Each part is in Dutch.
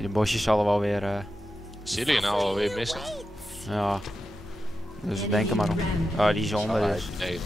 In de bosjes zal er wel weer, eh, Silly nou alweer missen. ja. Dus denk er maar om. Ah, die zonder dus. Nee.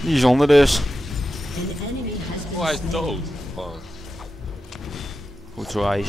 Die zonder dus. Oh, hij is dood. Gewoon. Goed zo me.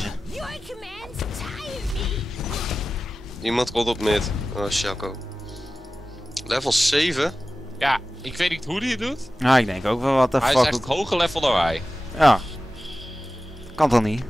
Iemand rolt op mid. Oh, Shaco. Level 7? Ja, ik weet niet hoe die het doet. Nou, ik denk ook wel wat de Hij is fuck. echt hoger level dan wij. Ja. Kan toch niet?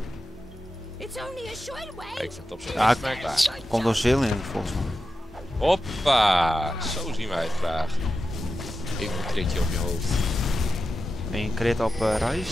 It's only a short way. Ik vind het op zich Ja, merkbaar. Komt door Zillion volgens mij. Hoppa, zo zien wij het graag. Even een kritje op je hoofd. Een crit op reis.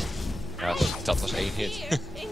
Ja, dat, dat was één hit. In.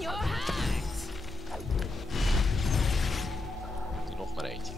Doe nog maar eentje.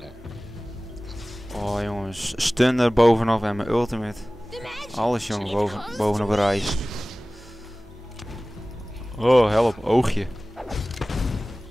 Eh, Oh jongens, stun er bovenop en mijn ultimate. Alles jongen, boven, bovenop reis. Oh, help, oogje.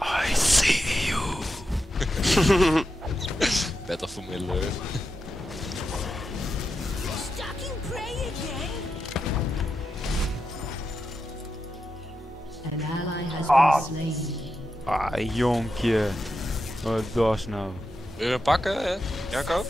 I see you. Battle for Middle Earth. Slain. Ah, jonkje. Wat was nou? Wil je hem pakken, your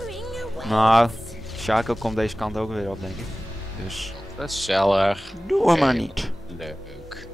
Nou, Shaco komt deze kant ook weer op, denk ik. Dus, gezellig. doe hem maar niet. Leuk.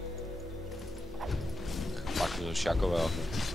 Pakken we Shaco wel.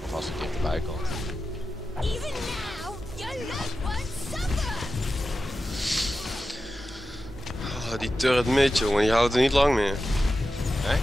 Of als hij dichterbij komt. Even now, your loved ones. Oh, die turret mid, jongen. Die houdt er niet lang meer. Nee?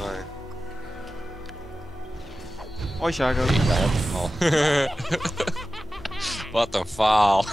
Nee. Hoi Shaco. Ik hem al. Wat een faal.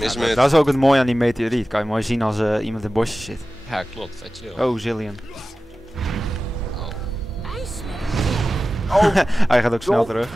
Mis Ja, dat is ook het mooie aan die meteoriet. Kan je mooi zien als eh, iemand in bosjes zit. Ja, klopt. Vet chill. Oh, Zillion. Smell Hij gaat ook snel terug.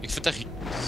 Ik vind echt...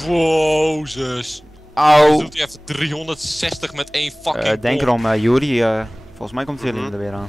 Wow, zus. Auw. doet hij even 360 met één fucking Eh, denk erom, eh Yuri. eh, volgens mij komt Zillion Mhm. er weer aan.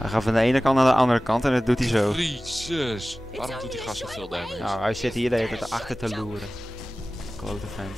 Hij gaat van de ene kant naar de andere kant en dat doet hij zo. Jezus. Waarom doet die gast zoveel damage? Nou, hij zit hier de hele tijd achter te loeren. Klote vent.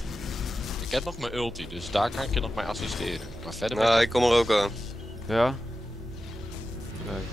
Ik heb nog mijn ulti, dus daar kan ik je nog mee assisteren. Maar verder ben Nou, ik... kom er ook aan. Ja? Leuk.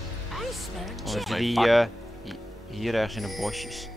Oh, die eh, hi- hier ergens in de bosjes.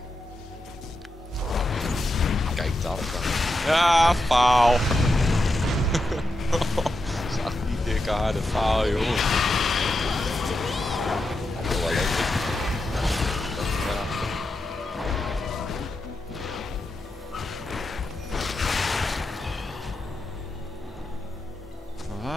Kijk dat dan. Ja, faal. Zag die dikke harde faal, joh.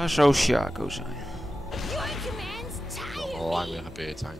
Waar zou Shaco zijn? tire Zal al lang weer gebeurd zijn.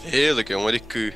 Heerlijk, jongen, die Q. Yes.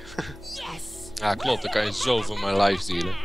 Ja, klopt. Dan kan je zoveel mijn live stealen.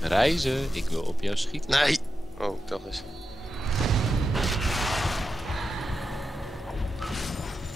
Reizen, ik wil op jou schieten. Nee! Oh, dacht eens.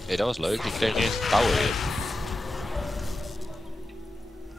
Hé, dat was leuk. Ik kreeg eerst een tower in.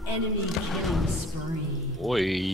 Enemy killing spree. Hoi.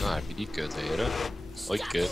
Nou, heb je die kut weer, hè? Hoi, kut.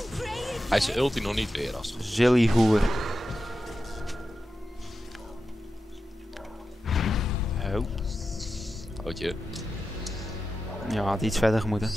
Hij is zijn ulti nog niet weer, als. Zilly hoer. Oh. Houtje. Ja, had iets verder moeten.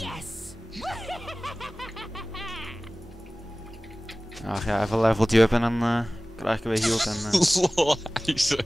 Ach ja, even leveltje up en dan eh, krijg ik weer healed en... eh, ijzer.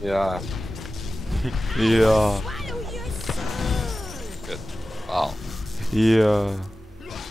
Ja. ja. Wauw. ja.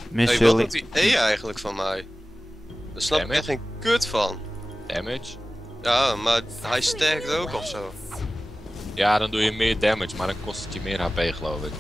Miss Hey, wat doet die E eigenlijk van mij? Daar snap ik echt geen kut van. Damage. Ja, maar hij sterkt ook of zo. Ja, dan doe je meer damage, maar dan kost het je meer HP, geloof ik.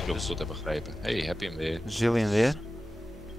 Ik heb het goed heb begrepen. hey, heb je hem weer? Zillion weer.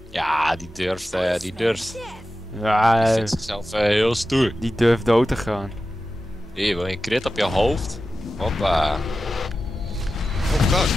Ja, die durft, eh, die durft. Ja, eh, vindt zichzelf eh, heel stoer. die durft dood te gaan. Hier, wil je een crit op je hoofd? Hoppa. Oh, kak.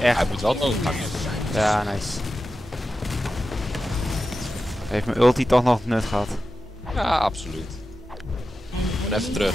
Echt. Hij moet wel doodgaan. Ja, nice. Heeft mijn ulti toch nog nut gehad? Ja, absoluut. Even terug.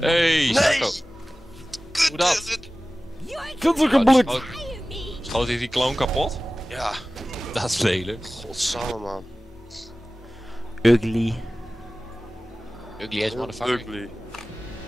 Hey, Shaco. Hoe dat? You're Kunstelijke Oh, blik. Schoot hij die kloon kapot? Ja, Dat is lelijk. godsamme man. Ugly. Ugly ass motherfucker. Ugly.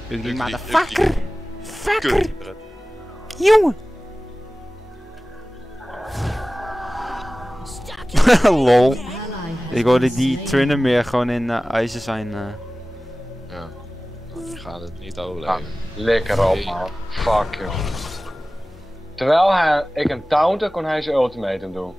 Ugly Ugly, motherfucker. Fucker. Jongen. Lol. Ik hoorde die slain. trainer meer gewoon in uh, ijzer zijn. eh. Ja. Je gaat het niet Ah, overleven. lekker op, man. Fuck, joh. Terwijl hij, ik een taunte, kon hij zijn ultimatum doen.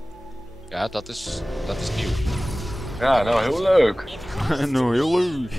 Ja, dat is, dat is nieuw. Ja, nou, heel leuk. nou, heel leuk.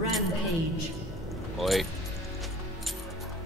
Rampage. Hoi.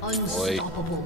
Unstoppable.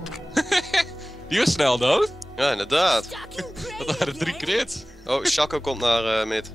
Die was snel dood. Ja, inderdaad. Dat waren drie crits. Oh, Shaco komt naar eh mid.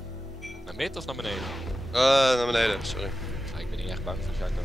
Naar mid of naar beneden? Eh, naar beneden, sorry. Ah, ik ben niet echt bang voor Shaco.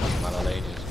Als hij maar alleen is.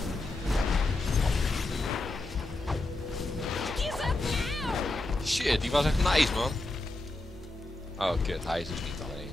Shit, die was echt nice, man. Oh, kut. Hij is dus niet alleen.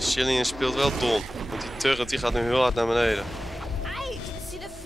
Shillian speelt wel dom. Want die turret die gaat nu heel hard naar beneden.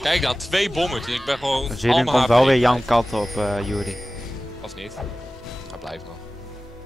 Kijk dan, twee bommetjes. Ik ben gewoon. Zillion allemaal komt wel weer kwijt. kant op, eh Yuri. Of niet? Hij blijft nog.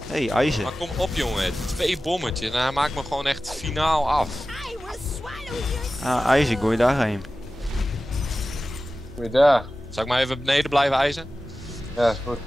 Hey, ijzer. Maar kom op, jongen. Twee bommetjes. En hij maakt me gewoon echt finaal af. Ah, ijzer, gooi daarheen. Goeiedag. Zal ik maar even beneden blijven ijzen? Ja, is goed.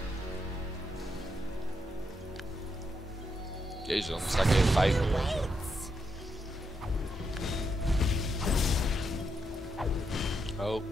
Jezus, dan sta ik even vijf uur. of zo. Oh.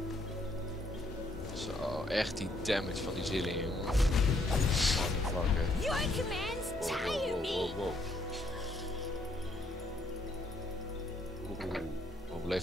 Zo, echt die damage van die zilling, jongen. Motherfucker. Your commands tire me.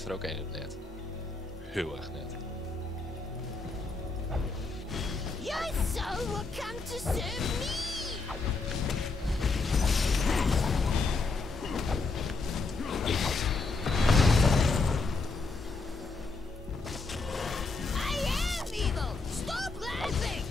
er ook een het net. Heel erg net. Your soul will come to serve me. I am evil. Stop laughing.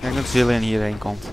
Denk dat Zillion hierheen komt.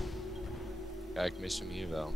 Ja, ik mis hem hier wel.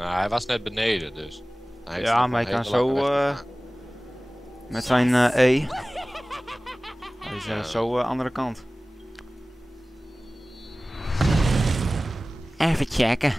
Nou, hij was net beneden, dus. Hij Ja, maar hij kan zo, eh. Met zijn eh, E. Hij is eh, Ja. zo andere kant. Even checken.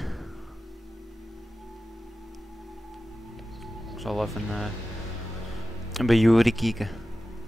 Ik zal even eh bij Yuri kijken.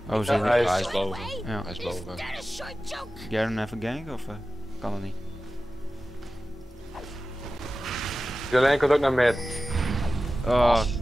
Oh, Ja, hij Ja, hij is, boven. Ja. Hij is boven. Even ganken of kan dat niet? Jolene komt ook naar mid. Oh, Dat is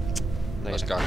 lelijk. kak.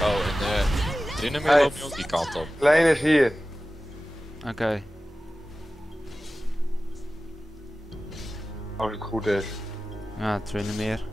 Oh, en eh. Trinnemeer Hey. loopt nu ook die kant op. Jolene is hier. Oké. Als het goed is. Ja, trainen meer.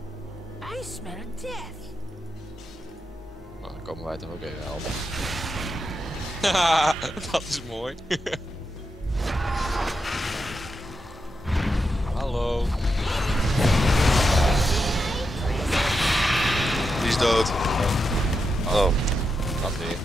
I smell death. Nou, dan komen wij toch ook even helpen. dat is mooi. dood. Oh. Dat weer.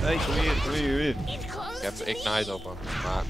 Hey, kom hier, kom hier, calls Ik heb Ignite op hem. Maar.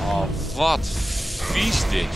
Oh, wat vies dit.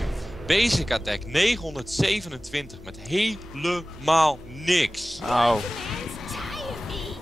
Basic attack 927 met helemaal niks. Auw. me.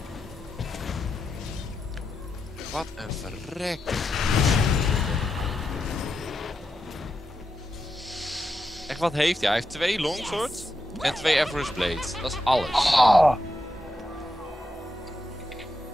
Wat een verrek. Echt, wat heeft hij? Hij heeft twee longswords en twee Everest blades. Dat is alles. Ah!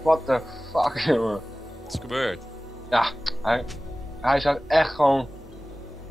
What the fuck, jongen. Wat is gebeurd? Ja, hij, hij zat echt gewoon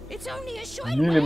It's only a short millimeter